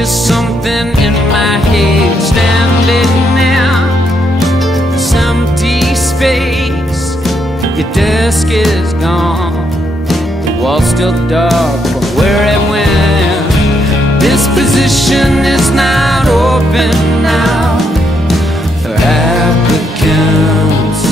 just something in my head standing now. This empty space, your desk is gone. The wall's still dark, but where it went. This position is not open now for applicants.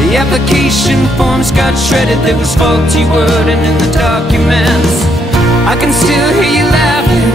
The application forms got shredded, there was faulty wording in the documents. I can still hear you laughing,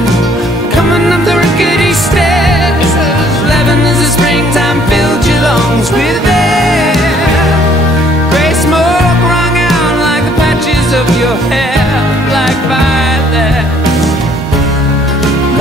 coming up the rickety stairs. Laughing as the springtime filled your lungs with air. Gray smoke wrung out like the patches of your hair, like violets,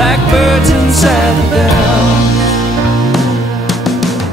like birds inside the bells.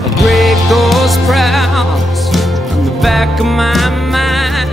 A gray ghost prowls on the back of my mind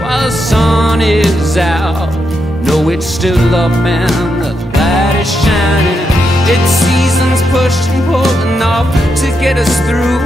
while the sun is out. No, it's still up and the light is shining. It's seasons and pulling enough to get us through.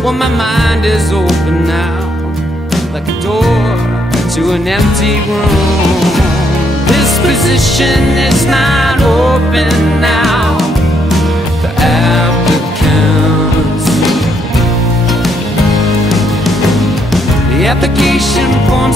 Well, my mind is open now, like a door to an empty room. This position is not open now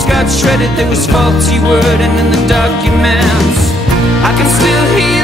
forms got shredded, there was faulty wording in the documents. I can still hear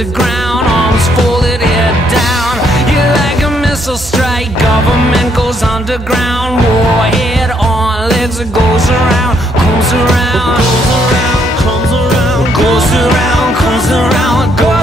The ground, arms folded, head down. You're like a missile strike. Government goes underground. Warhead on legs. It goes around, comes around, goes around, comes around, goes around, comes around, goes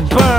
much burn.